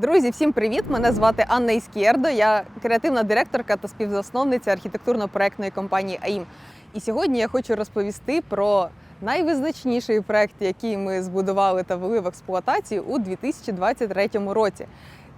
Друзі, всім привіт! Мене звати Анна Іскєрдо. Я креативна директорка та співзасновниця архітектурно-проектної компанії АІМ. І сьогодні я хочу розповісти про найвизначніший проект, який ми збудували та ввели в експлуатацію у 2023 році.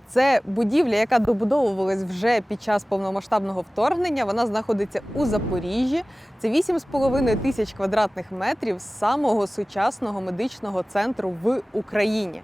Це будівля, яка добудовувалась вже під час повномасштабного вторгнення. Вона знаходиться у Запоріжжі. Це 8,5 тисяч квадратних метрів самого сучасного медичного центру в Україні.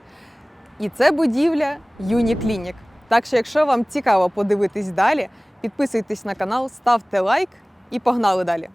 І це будівля Юніклінік. Так що, якщо вам цікаво подивитись далі, підписуйтесь на канал, ставте лайк і погнали далі.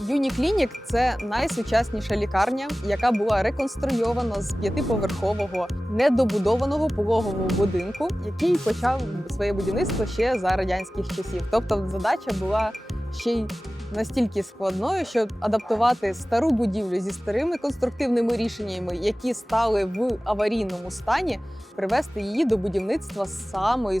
Юніклінік це найсучасніша лікарня, яка була реконструйована з п'ятиповерхового недобудованого пологового будинку, який почав своє будівництво ще за радянських часів. Тобто задача була ще й настільки складною, щоб адаптувати стару будівлю зі старими конструктивними рішеннями, які стали в аварійному стані, привести її до будівництва самої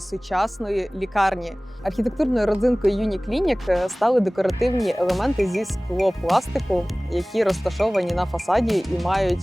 сучасної лікарні. Архітектурною родзинкою Юніклінік стали декоративні елементи зі склопластику, які розташовані на фасаді і мають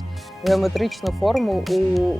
геометричну форму у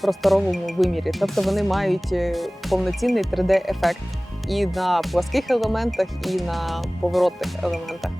просторовому вимірі. Тобто вони мають е, повноцінний 3D-ефект і на пласких елементах, і на поворотних елементах.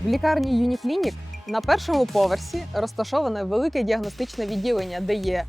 В лікарні Юніклінік на першому поверсі розташоване велике діагностичне відділення, де є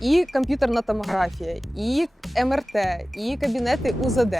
і комп'ютерна томографія, і МРТ, і кабінети УЗД,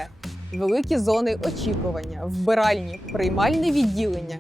великі зони очікування, вбиральні, приймальне відділення.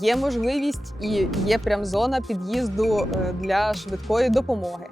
Є можливість і є прям зона під'їзду е, для швидкої допомоги.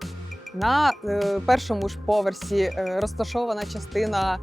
На е, першому ж поверсі е, розташована частина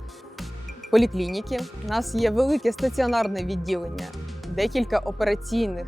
поліклініки. У нас є велике стаціонарне відділення, декілька операційних,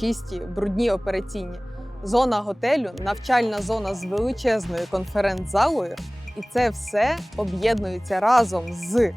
чисті, брудні операційні, зона готелю, навчальна зона з величезною конференц-залою. І це все об'єднується разом з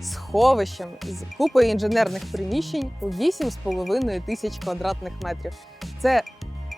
сховищем, з купою інженерних приміщень у 8,5 тисяч квадратних метрів. Це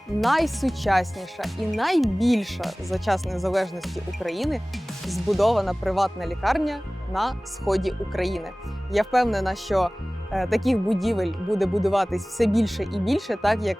найсучасніша і найбільша за час незалежності України збудована приватна лікарня на сході України. Я впевнена, що е, таких будівель буде будуватись все більше і більше, так як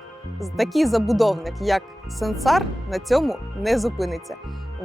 такий забудовник, як Сенсар, на цьому не зупиниться.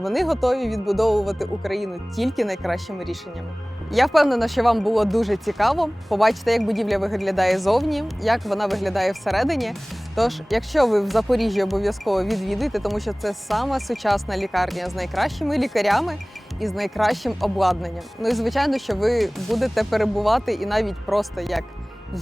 Вони готові відбудовувати Україну тільки найкращими рішеннями. Я впевнена, що вам було дуже цікаво побачити, як будівля виглядає зовні, як вона виглядає всередині. Тож, якщо ви в Запоріжжі обов'язково відвідуйте, тому що це саме сучасна лікарня з найкращими лікарями і з найкращим обладнанням. Ну і звичайно, що ви будете перебувати і навіть просто як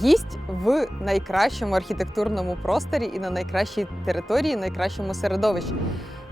гість в найкращому архітектурному просторі і на найкращій території, найкращому середовищі.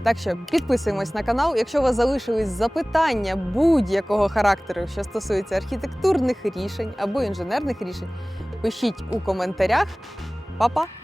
Так що підписуємось на канал. Якщо у вас залишились запитання будь-якого характеру, що стосується архітектурних рішень або інженерних рішень, пишіть у коментарях. Па-па!